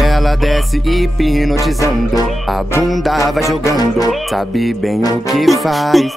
Ela desce hipnotizando, a bunda vai jogando, sabe bem o que faz.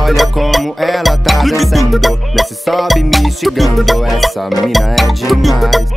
Olha como ela tá dançando, desce, sobe me instigando, essa mina é demais.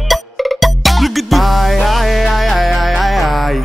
Ai, ai, ai, ai, ai, ai, ai.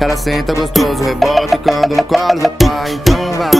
Ela senta gostoso, rebola ficando no colo do pai, então vai.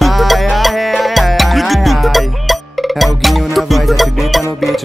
Ai, ai, ai, ai, ai, ai, ai. É o guinho na voz, FB tá no beat,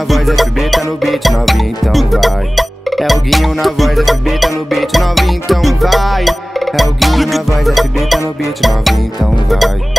na voz, FB tá no beat, novinho, então vai. É o guinho na voz, FB tá no beat, novinho, então vai. É o guinho na voz, FB tá no beat, novinho, então vai.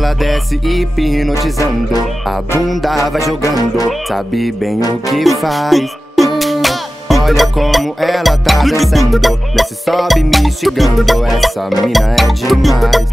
Ela desce hipnotizando, a bunda vai jogando, sabe bem o que faz. Olha como ela tá dançando, desce, sobe me instigando, essa mina é demais.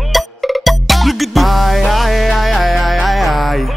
Ai, ai, ai, ai, ai, ai, ai.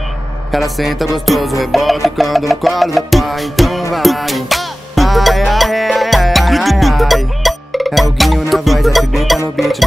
Ela senta gostoso, rebola ficando no colo do pai, então vai. Ai, ai, ai, ai, ai, ai. É o guinho na voz, FB tá no beat.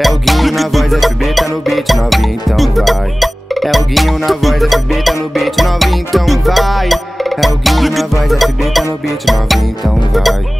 É o Guinho na voz, FB tá no beat, novinha, então vai. É o Guinho na voz, FB tá no beat, novinha, então vai. É o Guinho na voz, FB tá no beat, novinha, então vai.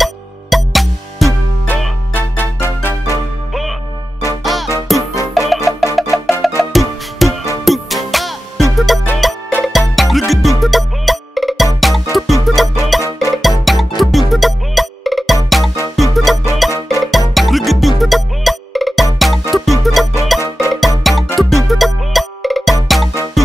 Thank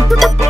Boop, boop, boop.